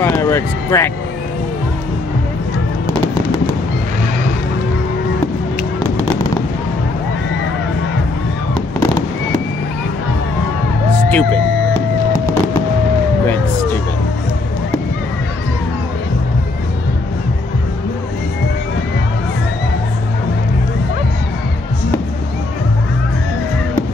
Fireworks crack. Stupid.